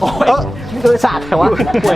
โอ้ยนี่คือศาสตร์แต่ว่า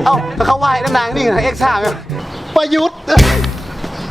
เอ้าเขาไหว้นางๆนี่ไงเอ็กซ์ซ่าไงประยุทธ์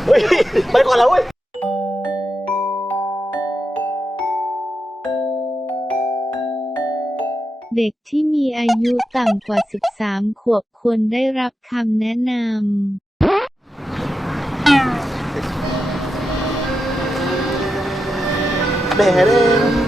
เฮ้ยไปก่อนแล้วเว้ยเด็กที่มีอายุต่ำกว่า 13 ขวบควรได้รับคำแนะนำ แด่เลย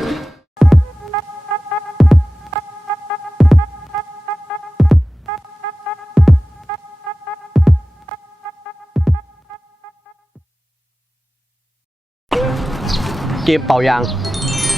เกมเป่ายาง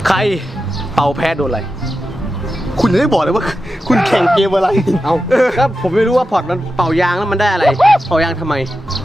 ใครเป่าแพ้โดนอะไร คุณยังไม่บอกเลยว่า คุณแข่งเกมอะไร เอาก็ผมไม่รู้ว่าพอร์ตมันเป่ายางแล้วมันได้อะไร เป่ายางทำไม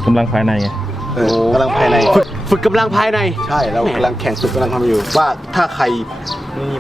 กำลังภายในไง เออกำลังภายใน ฝึกฝึกกำลังภายใน ใช่ เรากำลังแข่งสุดกำลังทำอยู่ ว่าถ้าใคร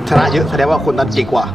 ชนะเยอะแสดงว่าคนนั้นเก่งกว่า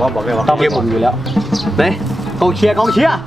ว่าบอกเลยว่าต้องเกเกมมผผมมออยู่ยู่แล้วไหนกองเชียร์กองเชียร์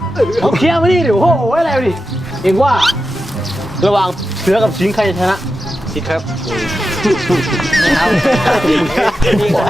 กองเชียร์มาดิเดี๋ยวโอ้โหอะไรวะดิเองว่า ระหว่างเสือกับสิงห์ใครจะชนะสิงห์ครับ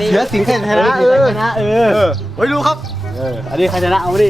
เสือสิงห์ใครจะชนะเออชนะเออเออไว้รู้ครับเอออันนี้ใครชนะเอามาดิ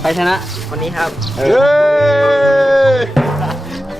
ใครชนะวันนี้ครับเฮ้ย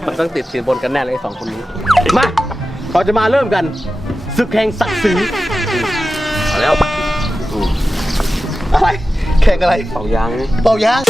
มันต้องติดสินบนกันแน่เลยไอ้สองคนนี้ มาเราจะมาเริ่มกันศึกแห่งศักดิ์ศรีเอาแล้วอะไร แข่งอะไรเป่ายางเป่ายาง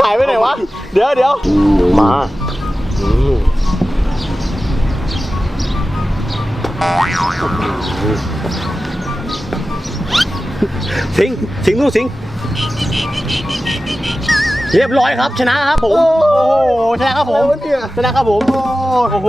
หายไปไหนวะ เดี๋ยวเดี๋ยวมา สิงสิงนู่นสิง เรียบร้อยครับ ชนะครับผม โอ้โหชนะครับผมชนะครับผม โอ้โห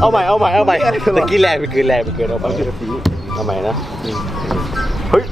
เอาใหม่เอาใหม่เอาใหม่ตะกี้แรงไปเกินแรงไปเกินเอาใหม่เอาใหม่นะเฮ้ย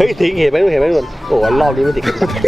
ฮ้ยทิ้งเห็นไหมเห็นไหมทุกคนโอ้โหรอบนี้ไม่ติดกับดัก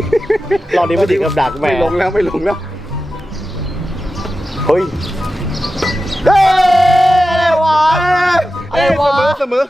รอบนี้ไม่ติดกับดักแหม่ไม่ลงแล้วไม่ลงแล้วเฮ้ยเฮ้ยอะไรวะอะไรวะเสมอเสมอ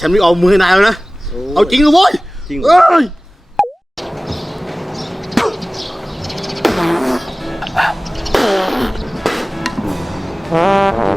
ฉันไม่เอามือนายแล้วนะ เอาจริงเลยเว้ยจริงเหรอเอ้ย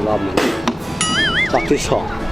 รอบหนึ่งรอบที่สอง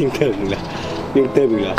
ยิงเติมอีกแล้วยิงเติมอีกแล้ว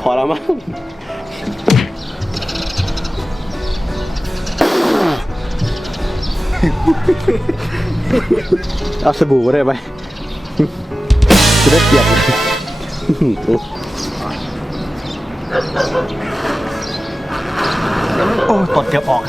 พอแล้วมั้งเอาสบู่ก็ได้ไหมจะได้เปียกเลยโอ้ตดเกือบออก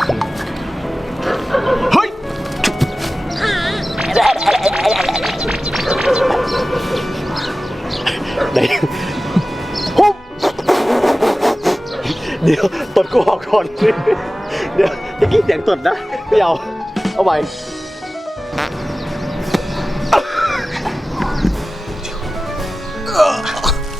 เฮ้ย ไหนฮุบเดี๋ยวตดกูออกก่อน เดี๋ยวตะกี้เสียงตดนะไม่เอาเอาใหม่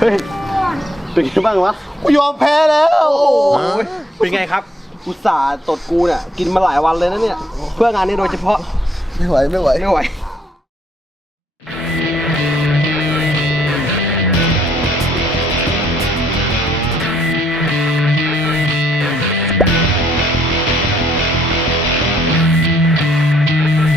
เฮ้ยเป็นไงบ้างวะกูยอมแพ้แล้ว เป็นไงครับ อุตส่าห์ตดกูเนี่ย กินมาหลายวันเลยนะเนี่ย เพื่องานนี้โดยเฉพาะ ไม่ไหวไม่ไหว ไม่ไหว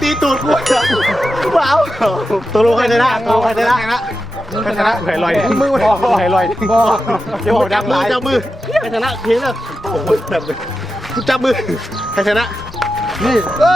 ตีตูดพูดเปล่าตัวรู้ใครชนะตัวรู้ใครชนะใครชนะใครลอยมือใครลอยเดี๋ยวจับมือจับมือใครชนะเพี้ยนเลยอ้โจับมือจับมือใครชนะนี่เอ้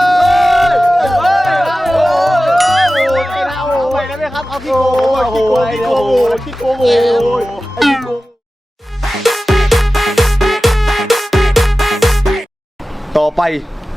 ยเอ้ยเอาไได้ไหมครับเอาพี่โกพี่โกพี่โกพี่โกพี่โกต่อไป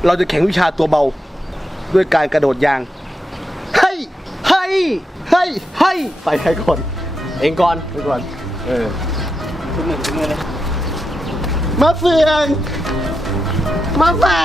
เราจะแข่งวิชาตัวเบา ด้วยการกระโดดยางให้ให้ให้ให้ไปใครก่อน เองก่อนไปก่อน เออทุกมือทุกมือเลยมาเฟืองมาใส่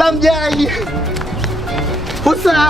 ลำไยพุทรา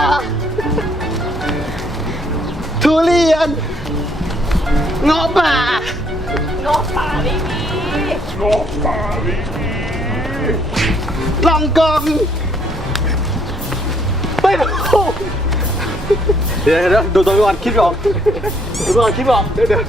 ทุเรียนเงาะป่านกป่าไม่มี ลองกองไม่รู้เดี๋ยวเดี๋ยวดูตัวก่อนคิดก่อนดูตัวก่อนคิดก่อนเดี๋ยวเดี๋ยว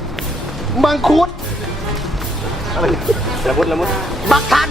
มังคุดละมุดละมุดบักทัน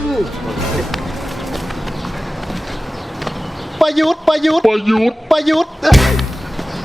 ประยุทธ์ประยุทธ์ประยุทธ์ประยุทธ์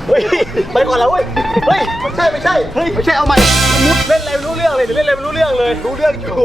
เฮ้ยไปก่อนแล้วเว้ยเฮ้ยไม่ใช่ไม่ใช่เฮ้ยไม่ใช่เอาใหม่มุดเล่นอะไรไม่รู้เรื่องเลยเดี๋ยวเล่นอะไรไม่รู้เรื่อง เลยรู้เรื่องอยู่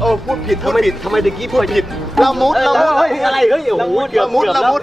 เออพูดผิดพูทำดไมผิดทำไมตะกี้พูดผิดละมุดละมุดเฮ้ยอะไรเฮ้ยโอ้โหเกือบละมุดเกือบละแล้วมุด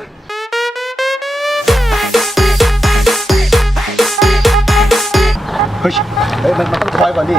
เฮ้ยเฮ้ยมันมันต้องคอยก่อนดิ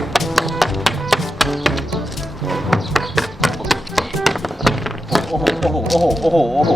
โอ้โหโอ้โห โอ้โห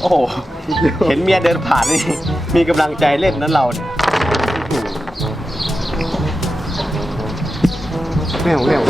โอ้โห โอ้โห เห็นเมียเดินผ่านนี่ มีกำลังใจเล่นนั้นเราเนี่ยแมวแมว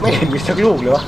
ไม่เห็นมีสักลูกเลยวะ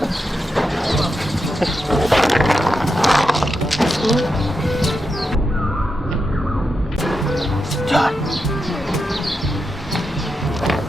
ยอด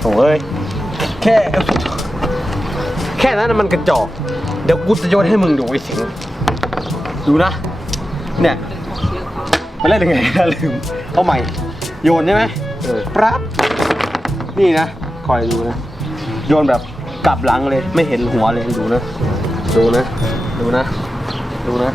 โอ้ยแค่ ค่นั้นนะมันกระจอก เดี๋ยวกูจะโยนให้มึงดูไอ้สิงดูนะ เนี่ยมันเล่นยังไงนะลืม เอาใหม่ โยนใช่ไหมเออปรับนี่นะ คอยดูนะ โยนแบบกลับหลังเลย ไม่เห็นหัวเลย ดูนะ ดูนะ ดูนะ ดูนะ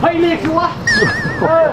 เฮ้ยรีบสิวะ เออ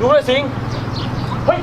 ดูเลยสิง เฮ้ย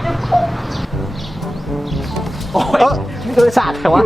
โอ้ยนี่โดยสาดแต่ว่า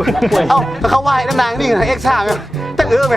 เอ้าแล้วเขาไหว้น้ำนางนี่ไงเอ็กซ์ซ่าไหมตั้งเอื้อไหม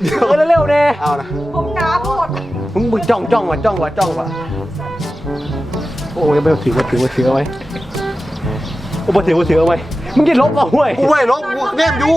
เดี๋ยวเออเร็วๆเน่เอานะผมน้ำหมดมึงมึงจ้องจ้องว่ะจ้องว่ะจ้องว่ะโอ้ยไม่ถือมาถือมาถือเอาไว้โอ้มาถือมาถือเอาไว้มึงจะลบเอาห้วยกูไหว้ลบกูแนมอยู่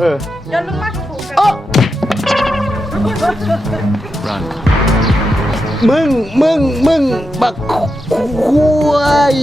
เออเดินลงมาถูกกันเอ้ามึง มึง มึง บักควาย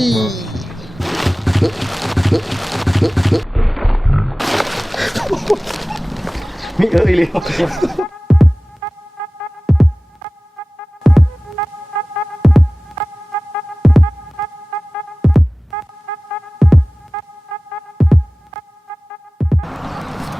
มีเอออีเลียว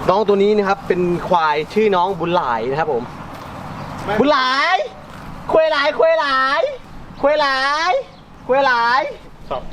น้องตัวนี้นะครับเป็นควายชื่อน้องบุญหลายนะครับผม บุญหลายควายหลายควายหลายควายหลายควายหลายครับ